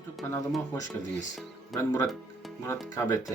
YouTube kanalıma hoş geldiniz. Ben Murat Murat KBT.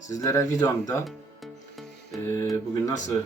Sizlere videomda e, bugün nasıl e,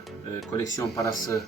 koleksiyon parası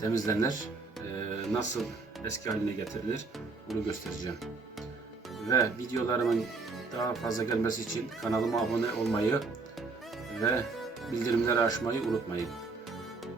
temizlenir, e, nasıl eski haline getirilir bunu göstereceğim. Ve videolarımın daha fazla gelmesi için kanalıma abone olmayı ve bildirimleri açmayı unutmayın.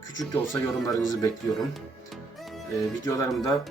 Küçük de olsa yorumlarınızı bekliyorum. E, videolarımda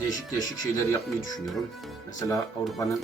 değişik değişik şeyler yapmayı düşünüyorum. Mesela Avrupa'nın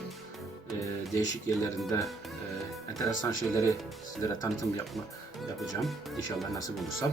e, değişik yerlerinde e, enteresan şeyleri sizlere tanıtım yapma yapacağım. İnşallah nasip olursa. E,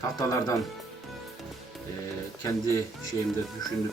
tahtalardan e, kendi şeyimde düşündük,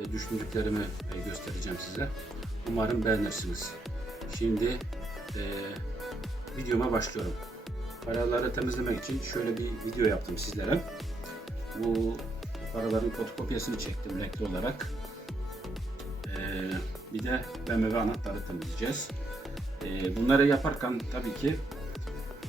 e, düşündüklerimi e, göstereceğim size. Umarım beğenirsiniz. Şimdi e, videoma başlıyorum. Paraları temizlemek için şöyle bir video yaptım sizlere. Bu paraların fotokopyasını çektim renkli olarak. Ee, bir de BMW anahtarı temizleyeceğiz. Ee, bunları yaparken tabii ki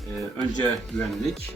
e, önce güvenlik,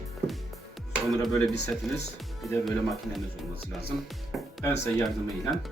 sonra böyle bir setiniz, bir de böyle makineniz olması lazım. Pense yardımıyla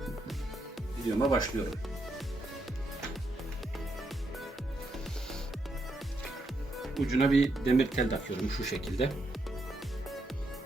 videoma başlıyorum. Ucuna bir demir tel takıyorum şu şekilde.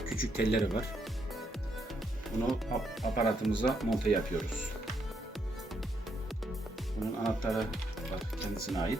Küçük telleri var. Bunu ap- aparatımıza monte yapıyoruz. Bunun anahtarı var kendisine ait.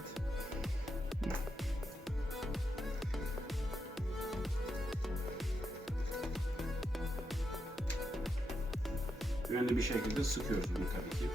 Güvenli bir şekilde sıkıyoruz bunu tabii ki.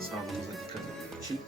Sağlığımıza dikkat etmek için.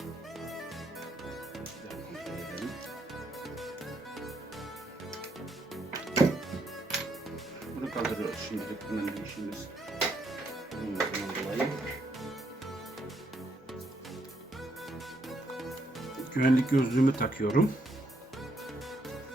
Şimdilik bir işimiz olmadığından dolayı. Güvenlik gözlüğümü takıyorum.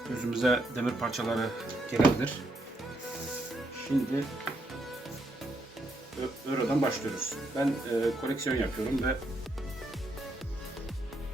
Gözümüze demir parçaları gelebilir. Şimdi Euro'dan başlıyoruz. Ben e, koleksiyon yapıyorum ve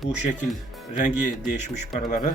bu şekil rengi değişmiş paraları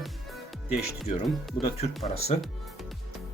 değiştiriyorum. Bu da Türk parası.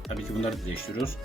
Tabii ki bunları da değiştiriyoruz.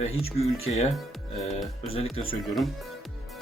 Ve hiçbir ülkeye e, özellikle söylüyorum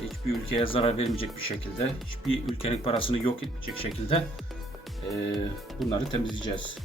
hiçbir ülkeye zarar vermeyecek bir şekilde, hiçbir ülkenin parasını yok edecek şekilde e, bunları temizleyeceğiz.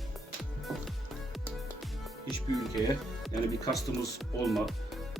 Hiçbir ülkeye yani bir kastımız olma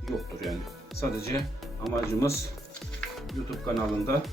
yoktur yani. Sadece amacımız YouTube kanalında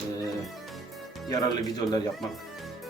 e, yararlı videolar yapmak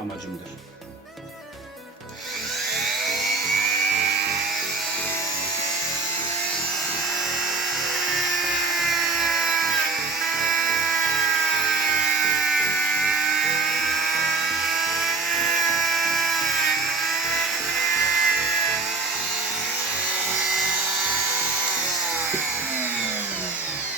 amacımdır.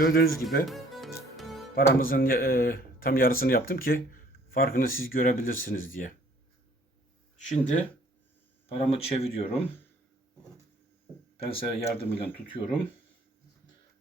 Gördüğünüz gibi paramızın e, tam yarısını yaptım ki farkını siz görebilirsiniz diye. Şimdi paramı çeviriyorum. Pense yardımıyla tutuyorum.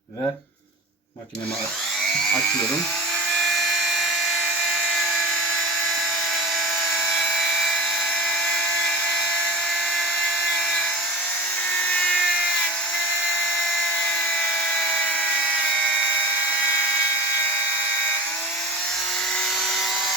Ve makinemi açıyorum.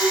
Evet,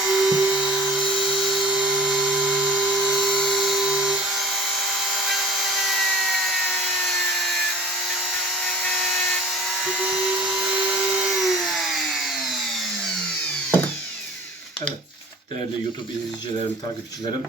değerli YouTube izleyicilerim, takipçilerim.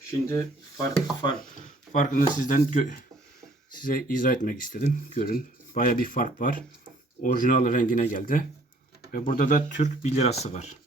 Şimdi fark, fark, farkını sizden size izah etmek istedim. Görün, baya bir fark var. Orijinal rengine geldi. Ve burada da Türk 1 lirası var.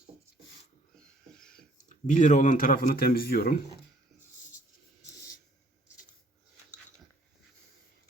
1 lira olan tarafını temizliyorum.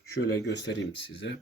Şöyle göstereyim size.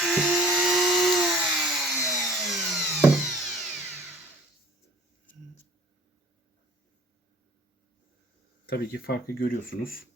Thank you. Tabii ki farkı görüyorsunuz.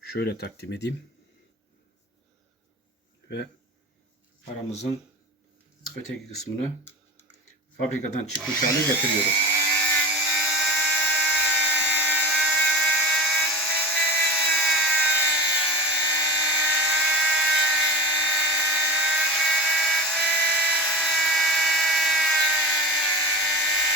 Şöyle takdim edeyim. Ve paramızın öteki kısmını fabrikadan çıkmış hale getiriyoruz.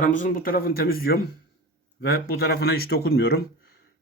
Paramızın bu tarafını temizliyorum. Ve bu tarafına hiç dokunmuyorum.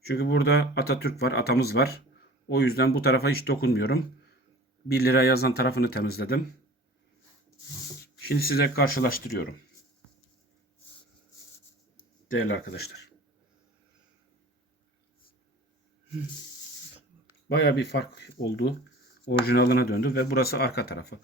Çünkü burada Atatürk var, atamız var. O yüzden bu tarafa hiç dokunmuyorum. 1 lira yazan tarafını temizledim. Şimdi size karşılaştırıyorum. Değerli arkadaşlar. Baya bir fark oldu. Orijinaline döndü ve burası arka tarafı.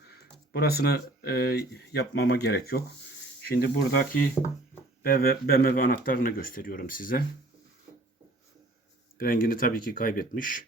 Burasını e, yapmama gerek yok. Şimdi buradaki BMW anahtarını gösteriyorum size. Rengini tabii ki kaybetmiş.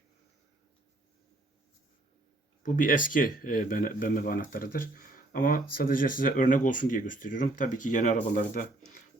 Bu bir eski e, BMW anahtarıdır. Ama sadece size örnek olsun diye gösteriyorum. Tabii ki yeni arabalarda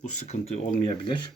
bu sıkıntı olmayabilir.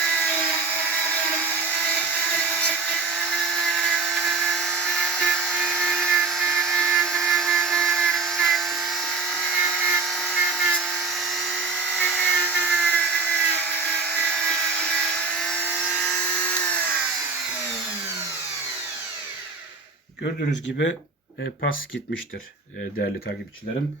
Gördüğünüz gibi e, pas gitmiştir e, değerli takipçilerim.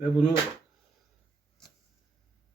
Ve bunu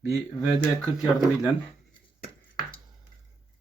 bir VD40 yardımıyla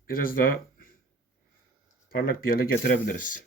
biraz daha parlak bir hale getirebiliriz.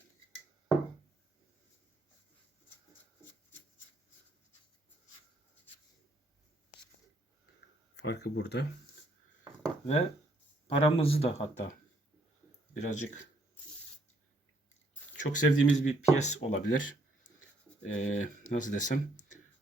Farkı burada. Ve paramızı da hatta birazcık çok sevdiğimiz bir piyes olabilir. Ee, nasıl desem.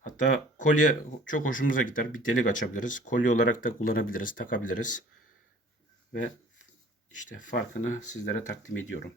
Hatta kolye çok hoşumuza gider. Bir delik açabiliriz. Kolye olarak da kullanabiliriz, takabiliriz. Ve işte farkını sizlere takdim ediyorum.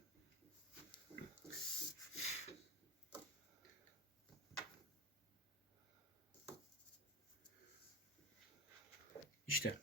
İşte.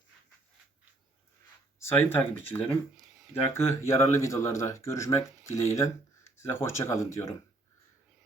Sayın takipçilerim, bir dahaki yararlı videolarda görüşmek dileğiyle size hoşça kalın diyorum.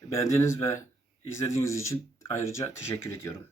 Beğendiğiniz ve izlediğiniz için ayrıca teşekkür ediyorum.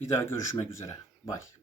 Bir daha görüşmek üzere. Bye.